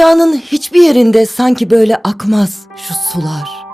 Dünyanın hiçbir yerinde sanki böyle akmaz şu sular.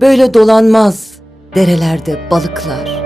Böyle dolanmaz derelerde balıklar.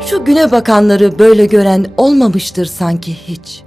Şu güne bakanları böyle gören olmamıştır sanki hiç.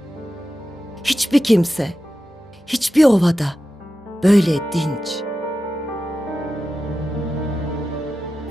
Hiçbir kimse, hiçbir ovada böyle dinç.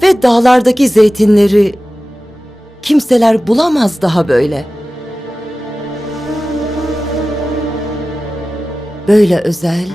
Ve dağlardaki zeytinleri kimseler bulamaz daha böyle. Böyle özel,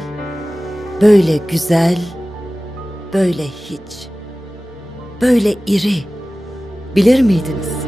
böyle güzel, böyle hiç, böyle iri. Bilir miydiniz?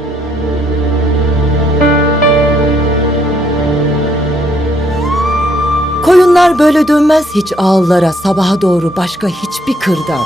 Koyunlar böyle dönmez hiç ağıllara sabaha doğru başka hiçbir kırdan.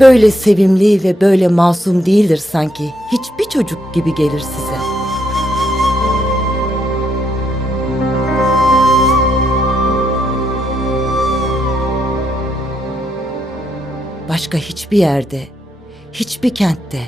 Böyle sevimli ve böyle masum değildir sanki. Hiçbir çocuk gibi gelir size. Başka hiçbir yerde, hiçbir kentte,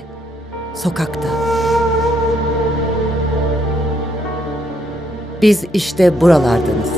sokakta. Biz işte buralardanız.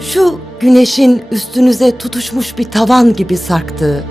Şu güneşin üstünüze tutuşmuş bir tavan gibi sarktığı.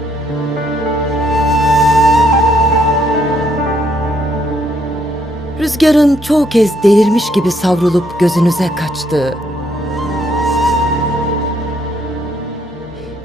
Rüzgarın çoğu kez delirmiş gibi savrulup gözünüze kaçtığı.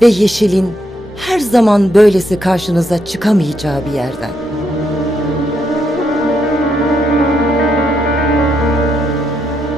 Ve yeşilin her zaman böylesi karşınıza çıkamayacağı bir yerden.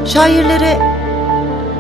Şairlere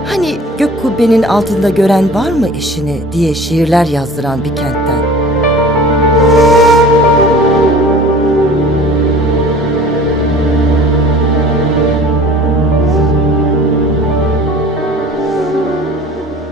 hani gök kubbenin altında gören var mı eşini diye şiirler yazdıran bir kentten.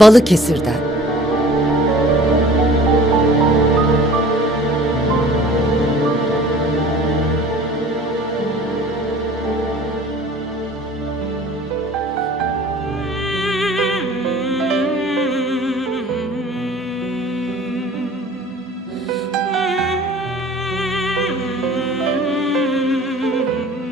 Balıkesir'den.